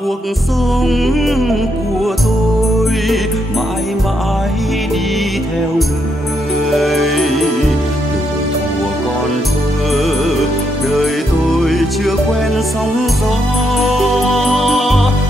cuộc sống của tôi, mãi mãi đi theo người từ thuở còn thơ, đời tôi chưa quen sóng gió.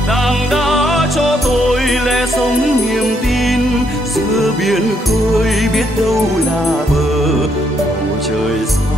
Nàng đã cho tôi lẽ sống niềm tin giữa biển khơi biết đâu là bờ. Bầu trời xa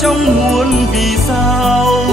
trong muôn vì sao?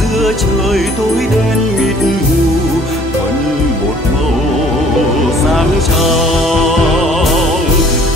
Giữa trời tối đen mịt mù, vẫn một màu sáng trong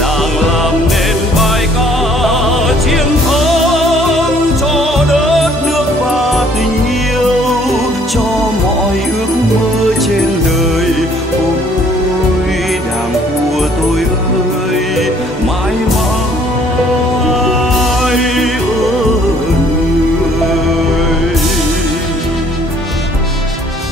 đang làm nên bài ca chiến thắng cho đất nước và tình yêu, cho mọi ước mơ trên đời. Ôi đảng của tôi ơi.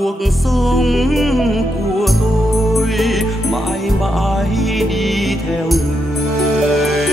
Cuộc sống của tôi, mãi mãi đi theo người.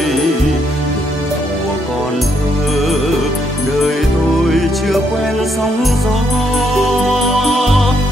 Từ thuở còn thơ, đời tôi chưa quen sóng gió.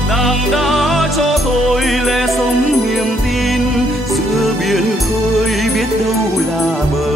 Nàng đã cho tôi lẽ sống niềm tin, giữa biển khơi biết đâu là bờ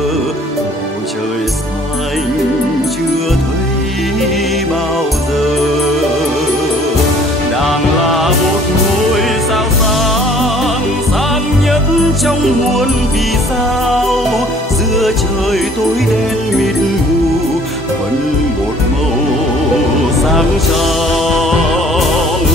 trong muôn vì sao? Giữa trời tối đen mịt mù, vẫn một màu sáng trong.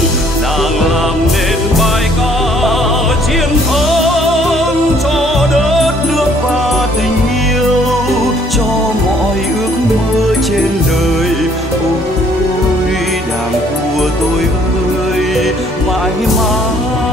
Đang làm nên bài ca chiến thắng cho đất nước và tình yêu, cho mọi ước mơ trên đời. Ôi đảng của tôi ơi, mãi mãi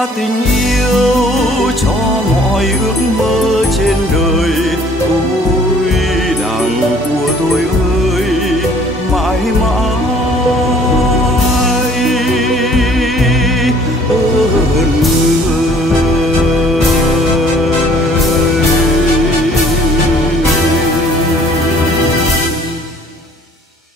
nothing